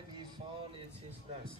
slightly fall in his.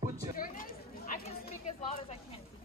Put your... I can speak as loud as I can.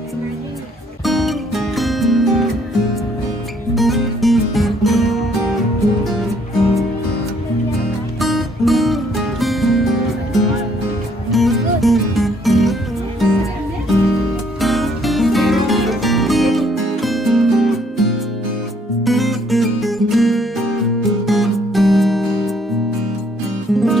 Mm-hmm.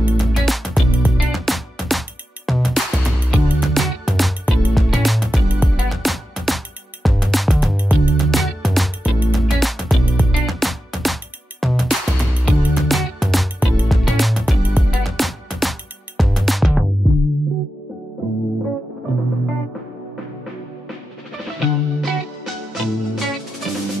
thank you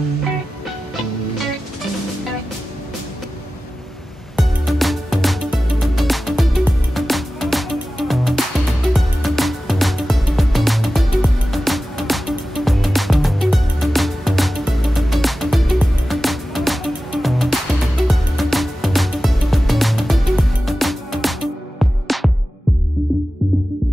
Música